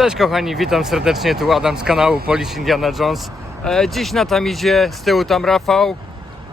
Cześć kochani, witam serdecznie, tu Adam z kanału Polish Indiana Jones. E, dziś na tam idzie, z tyłu tam Rafał,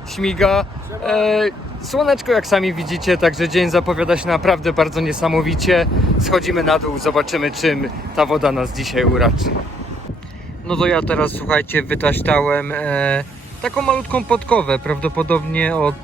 śmiga. E, słoneczko jak sami widzicie, także dzień zapowiada się naprawdę bardzo niesamowicie. Schodzimy na dół, zobaczymy czym ta woda nas dzisiaj uraczy. No to ja teraz słuchajcie, wytaśtałem e, taką malutką podkowę, prawdopodobnie od,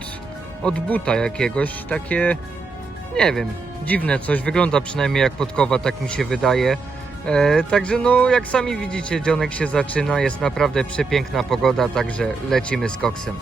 od buta jakiegoś, takie nie wiem, dziwne coś, wygląda przynajmniej jak podkowa, tak mi się wydaje. E, także no, jak sami widzicie, dzionek się zaczyna, jest naprawdę przepiękna pogoda, także lecimy z koksem.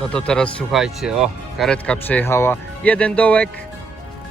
No to teraz słuchajcie, o, karetka przejechała, jeden dołek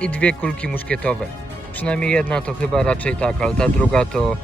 i dwie kulki muszkietowe. Przynajmniej jedna to chyba raczej tak, ale ta druga to,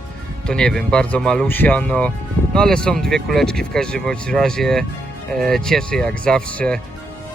to nie wiem, bardzo malusia, no, no ale są dwie kuleczki w każdym razie, e, cieszy jak zawsze.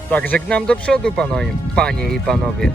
Także gnam do przodu, panowie, panie i panowie.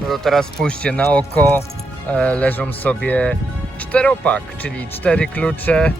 No to teraz spójrzcie na oko. E, leżą sobie czteropak, czyli cztery klucze.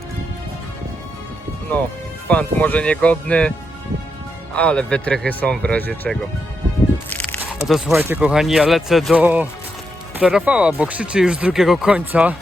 No, fant może niegodny, ale wytrychy są w razie czego. No to słuchajcie, kochani, ja lecę do, do Rafała, bo krzyczy już z drugiego końca,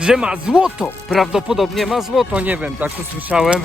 że ma złoto. Prawdopodobnie ma złoto, nie wiem, tak usłyszałem,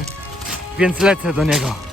więc lecę do niego.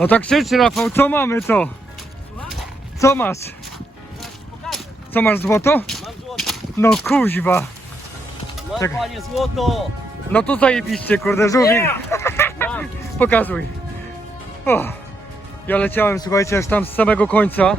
No tak krzyczy Rafał, co mamy to? Co masz? Co masz złoto? Mam złoto. No kuźwa. Mam Czekaj. panie złoto. No to zajebiście, kurde, żółwik. Mam. Pokazuj. O, ja leciałem, słuchajcie, aż tam z samego końca,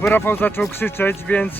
bo Rafał zaczął krzyczeć, więc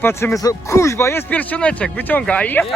patrzymy co... Kuźwa, jest pierścioneczek, wyciągaj. Jest.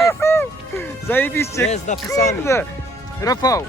Zajebiście. Jest z napisami. Kurde. Rafał.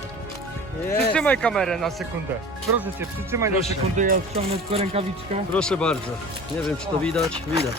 Przytrzymaj kamerę na sekundę. Proszę cię, przytrzymaj Proszę. na sekundę, ja ściągnę tylko rękawiczkę. Proszę bardzo. Nie wiem czy to widać. Widać.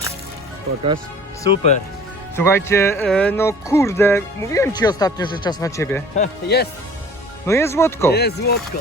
Pokaż. Super. Słuchajcie, e, no kurde, mówiłem ci ostatnio, że czas na ciebie. Jest. No jest złotko. Jest złotko.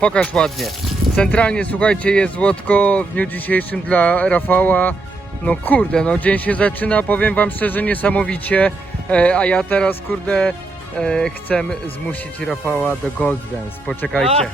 Pokaż ładnie. Centralnie, słuchajcie, jest złotko w dniu dzisiejszym dla Rafała. No kurde, no dzień się zaczyna, powiem wam szczerze, niesamowicie. E, a ja teraz, kurde, e, chcę zmusić Rafała do Gold Dance. Poczekajcie.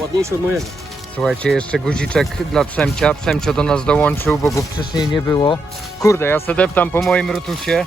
Ładniejszy od mojego. Słuchajcie, jeszcze guziczek dla Przemcia. Przemcio do nas dołączył, bo go wcześniej nie było. Kurde, ja se deptam po moim rotusie.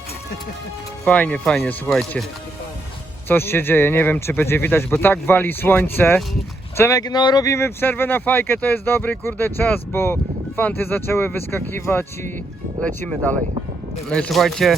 Fajnie, fajnie, słuchajcie. Coś się dzieje, nie wiem czy będzie widać, bo tak wali słońce. Przemek, no robimy przerwę na fajkę, to jest dobry kurde czas, bo fanty zaczęły wyskakiwać i lecimy dalej. No i słuchajcie,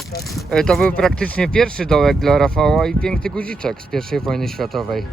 e, to był praktycznie pierwszy dołek dla Rafała i piękny guziczek z pierwszej wojny światowej.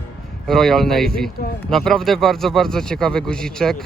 Royal Navy. Naprawdę bardzo, bardzo ciekawy guziczek.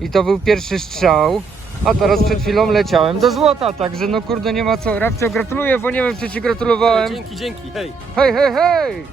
I to był pierwszy strzał. A teraz przed chwilą leciałem do złota, także no kurde nie ma co. Rafcio gratuluję, bo nie wiem czy ci gratulowałem. Dzięki, dzięki. Hej. Hej, hej, hej!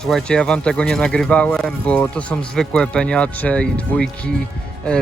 Słuchajcie, ja wam tego nie nagrywałem, bo to są zwykłe peniacze i dwójki,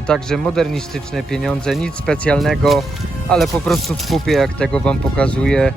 także modernistyczne pieniądze, nic specjalnego, ale po prostu w pupie, jak tego wam pokazuję.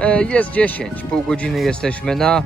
E, jest 10, pół godziny jesteśmy na,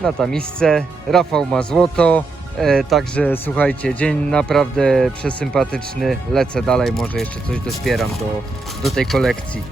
na tamisce. Rafał ma złoto, e, także słuchajcie, dzień naprawdę przesympatyczny. Lecę dalej, może jeszcze coś dozbieram do, do tej kolekcji.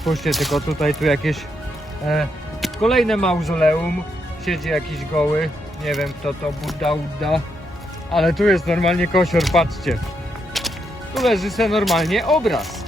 Spójrzcie tylko tutaj, tu jakieś e, kolejne mauzoleum. Siedzi jakiś goły. Nie wiem kto to, Budda, Udda. Ale tu jest normalnie kosior, patrzcie. Tu leży se normalnie obraz.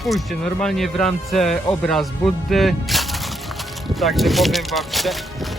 Spójrzcie, normalnie w ramce obraz Buddy. Także powiem wam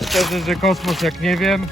szczerze, że kosmos jak nie wiem.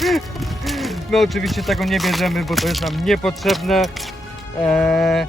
My oczywiście tego nie bierzemy, bo to jest nam niepotrzebne. Eee,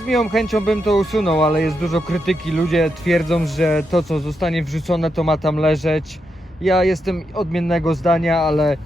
z miłą chęcią bym to usunął, ale jest dużo krytyki. Ludzie twierdzą, że to co zostanie wrzucone to ma tam leżeć. Ja jestem odmiennego zdania, ale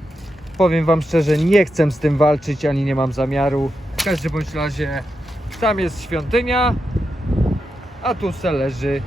powiem wam szczerze, nie chcę z tym walczyć, ani nie mam zamiaru. W każdym bądź razie tam jest świątynia, a tu se leży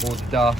Budda.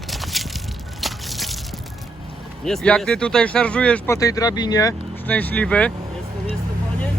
Jestem, Jak jestem, ty tutaj szarżujesz po tej drabinie, szczęśliwy, jestem, jestem panie.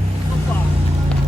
Opa.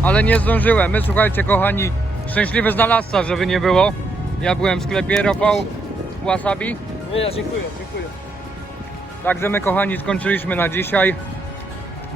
ale nie zdążyłem. My słuchajcie kochani, szczęśliwy znalazca, żeby nie było. Ja byłem w sklepie Rafał Wasabi. No ja dziękuję, dziękuję. Także my kochani skończyliśmy na dzisiaj.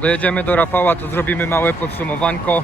Dojedziemy do Rafała, to zrobimy małe podsumowanko.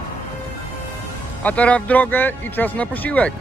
A teraz w drogę i czas na posiłek.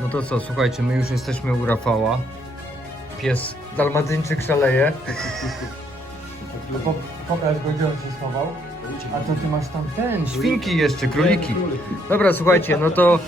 No to co, słuchajcie, my już jesteśmy u Rafała. Pies dalmatyńczyk szaleje. No po, pokaż go, gdzie on się schował. A to ty masz tam ten, świnki jeszcze, króliki. Dobra, słuchajcie, no to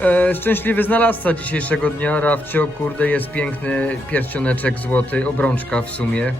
e, szczęśliwy znalazca dzisiejszego dnia. Rafcio, kurde, jest piękny pierścioneczek złoty, obrączka w sumie.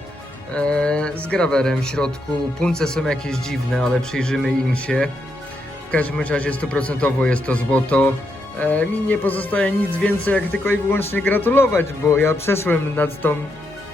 E, z grawerem w środku. Punce są jakieś dziwne, ale przyjrzymy im się. W każdym razie stuprocentowo jest to złoto. E, mi nie pozostaje nic więcej, jak tylko i wyłącznie gratulować, bo ja przeszłem nad tą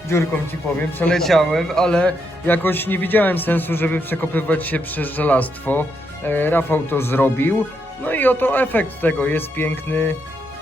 dziurką ci powiem, przeleciałem, ale jakoś nie widziałem sensu, żeby przekopywać się przez żelastwo. E, Rafał to zrobił. No i oto efekt tego jest piękny,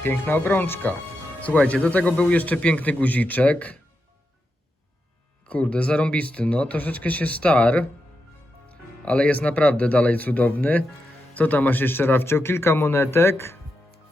piękna obrączka. Słuchajcie, do tego był jeszcze piękny guziczek. Kurde, zarąbisty, no troszeczkę się star, ale jest naprawdę dalej cudowny. Co tam masz jeszcze, Rafcio? Kilka monetek,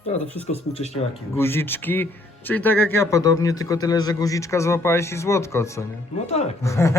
No to wszystko współcześniaki. guziczki, czyli tak jak ja podobnie, tylko tyle, że guziczka złapałeś i złotko, co nie? No tak.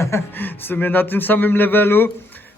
w sumie na tym samym levelu,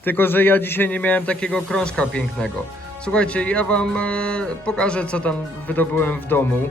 tylko że ja dzisiaj nie miałem takiego krążka pięknego. Słuchajcie, ja wam e, pokażę co tam wydobyłem w domu.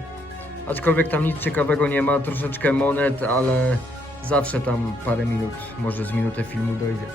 Aczkolwiek tam nic ciekawego nie ma, troszeczkę monet, ale zawsze tam parę minut, może z minutę filmu dojdzie.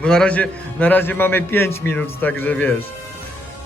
Bo na razie, na razie mamy 5 minut, także wiesz.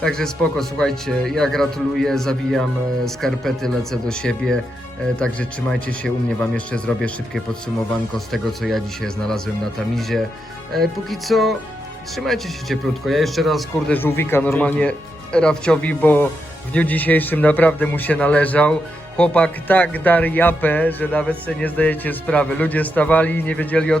Także spoko, słuchajcie, ja gratuluję, zawijam e, skarpety, lecę do siebie, e, także trzymajcie się, u mnie wam jeszcze zrobię szybkie podsumowanko z tego, co ja dzisiaj znalazłem na Tamizie. E, póki co, trzymajcie się cieplutko, ja jeszcze raz, kurde, żółwika normalnie Rafciowi, bo w dniu dzisiejszym naprawdę mu się należał. Chłopak tak dar japę, że nawet sobie nie zdajecie sprawy. Ludzie stawali, nie wiedzieli o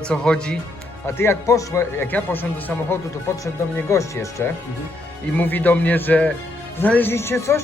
co chodzi. A ty jak poszłe, jak ja poszedłem do samochodu, to podszedł do mnie gość jeszcze i mówi do mnie, że znaleźliście coś?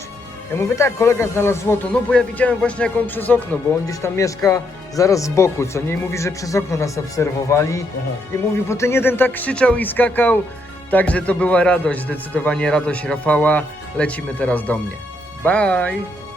Ja mówię tak, kolega znalazł złoto, no bo ja widziałem właśnie jak on przez okno, bo on gdzieś tam mieszka zaraz z boku, co nie? I mówi, że przez okno nas obserwowali Aha. i mówi, bo ten jeden tak krzyczał i skakał. Także to była radość, zdecydowanie radość Rafała. Lecimy teraz do mnie. Bye!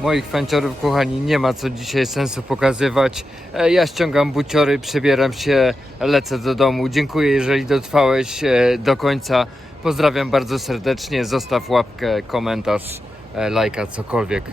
Moich fanciorów, kochani, nie ma co dzisiaj sensu pokazywać. E, Ja ściągam buciory, przebieram się, lecę do domu. Dziękuję, jeżeli dotrwałeś e, do końca. Pozdrawiam bardzo serdecznie. Zostaw łapkę, komentarz, e, lajka, cokolwiek.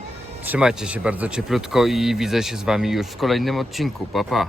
Trzymajcie się bardzo cieplutko i widzę się z Wami już w kolejnym odcinku. Pa, pa.